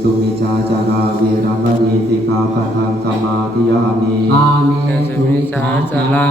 สุมิชาจาราเวรมณีสิกขาปะทังสมาธิยามิอาเมสุมิชาจารา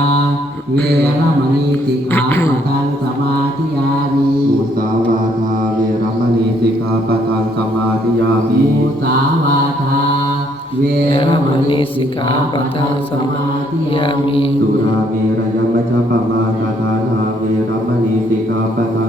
เวรมณีสิกขาปะทังสมาธิยามิมุสาวาทาเวรมณีสิกขาปะทังสมาธิยามิมุสาวาทาเวรมณีสิกขาปะทังสมาธิยามิสุราเมรยมัชฌปมาทาทานาเวรมณีสิกขาปะทัง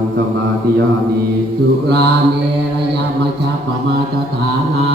สมาธิยามิสุราเมรยมัชฌปมาตฐานา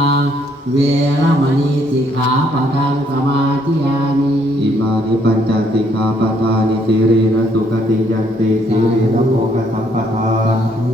เวรมณีสิกขาปะทังสมาธิยามิอิมานิปัญจสิกขาปทานิสีเรนะสุขติยันติสีเรนะโภคสัมปทา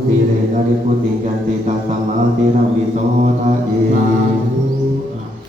สีเรนะริพุติยันติตัสสมาธิรวิโสทะเยสาธุ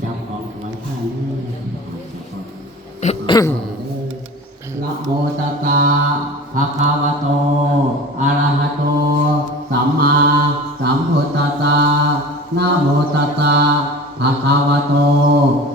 จับของไว้ท่าน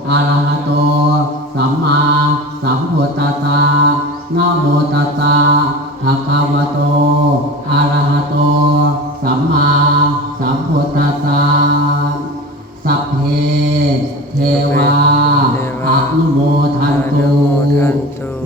อะระหะโต สัมมาสัมพุทธัสสะนะโมตัสสะภะคะวะโตอะระหะโต สัมมาสัมพุทธัสสะสัพเพเทวาอะนุโมทันตุ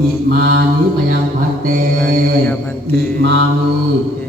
อิมานิมยังพันเต อิมัง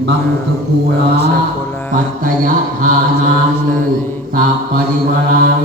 บังทุคูระปัตตยทานังสัพปริวรัง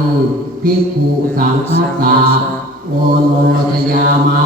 ภิกขุสังฆสะโอโนชยามะ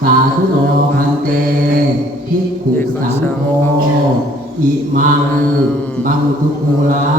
สาธุโนพันเต ภิกขุสังโฆอิมัง บังทุคูระ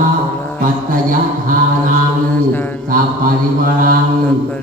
ปัตตยทานังสัปริวรัง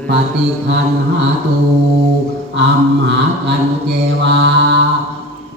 ปฏิคันหาตูอัมหากันเจวา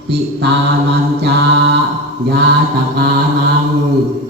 ปิตานันจายาตกานัง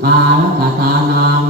กาลกตานัง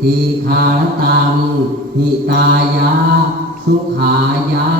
ทีคารตังหิตายะ สุขายะ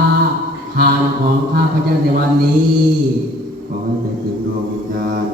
ทานของข้าพเจ้าในวันนี้ขอให้ไปถึงดวงวิญญาณ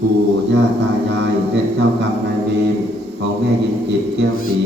ปู่ย่าตายายและเจ้ากรรมนายเวรของแม่ยินจิตแก้วสี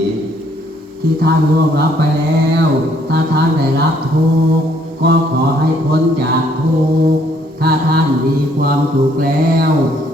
ที่ท่านร่วงรับไปแล้ว ถ้าท่านได้รับทุกข์ก็ขอให้พ้นจากทุกข์ถ้าท่านมีความสุขแล้ว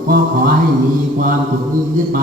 ก็ขอให้มีความสุขยิ่งขึ้นไป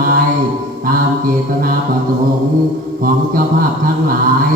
ตามเจตนาประสงค์ของเจ้าภาพทั้งหลาย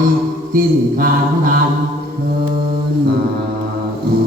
สิ้นการทานเทิน สาธุ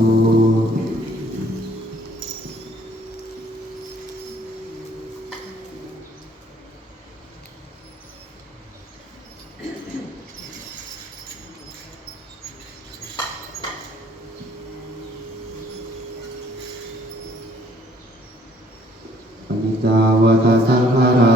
ปณิ จาวตาสังขารา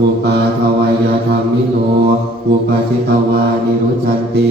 อุปาทวายธรรมิโน อุปาชิตวานิรุชันติ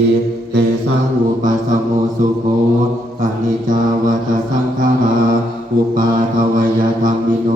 เตสังอุปสมโมสุโภปณิจาวตาสังขาราอุปาทวายธรรมิโน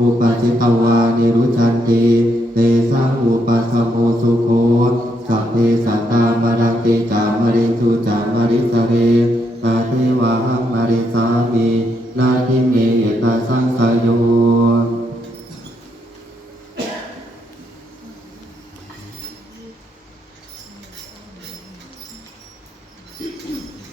อุปาชิตวานิรุชันติ เตสังอุปสมโมสุโภสัพเพสัตตามรังติจามริทุจามริสเรตาเทวะหังมริสามิ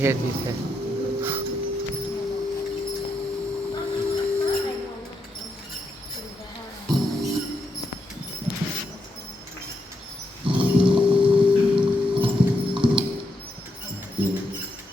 เฮ็ดดีแท้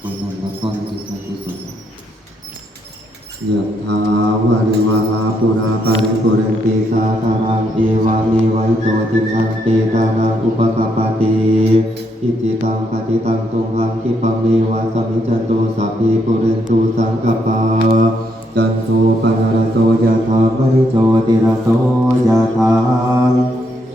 คนนละก้อนที่ใจที่สุดยะถาวา ริวหาปุราปริปุเรนติสาคารังเอวามีไว้โตตินังเตตานังอุปกปปติอิติตังปฏิตังตุงหังคิปะเมวะสมิจันโตสัพพิปุเรนตุสังกปาจันโทปนารโสยะถามริโชติระโสยะถาม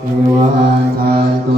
เอวะทันโต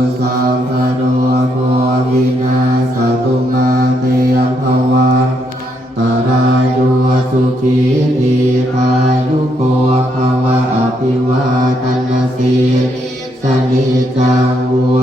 สีสนิจังวุ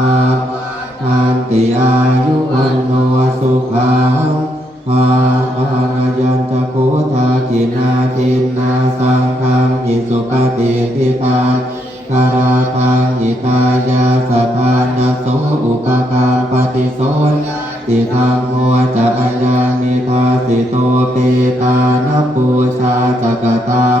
ติธรรมโมจะอัญญามิทาสิโตเปตานปูชาจักตัง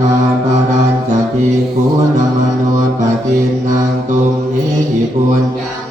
รามปารัญจติปุณมโนปฏินังตุมนิหิปุญ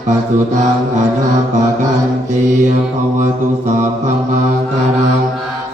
ปัจจุตังอนาปกันติภวตุสัพพมังคารัง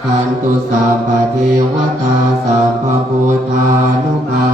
ขันตุสัพพเทวตาสัพพพุทธานุภา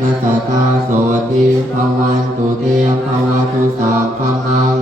นัสตาโสติภวันตุเตภวตุสัพพมัง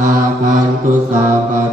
นา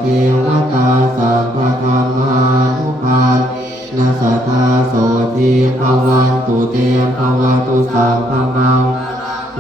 เทวตาสัพพธรรมานุภานาสตาโสติภวันตุเตภวตุสัพพมัง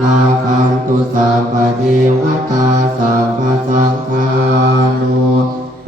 นาคันตุสัพพเทวตาสัพพสังฆานุ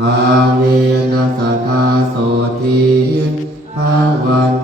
อาเวนัสตาโสติภวัน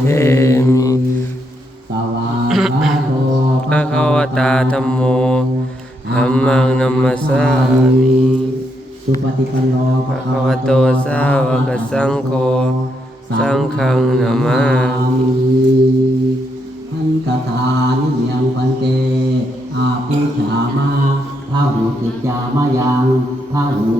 เทมิสวาโตภะคะวตาธัมโมธัมมังนัมมัสสามิสุปฏิปันโนภะคะวะโตสาวกสังโฆสังฆังนามา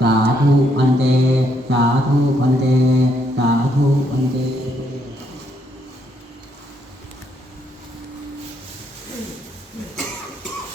สาธุพันเต สาธุพันเต สาธุพันเต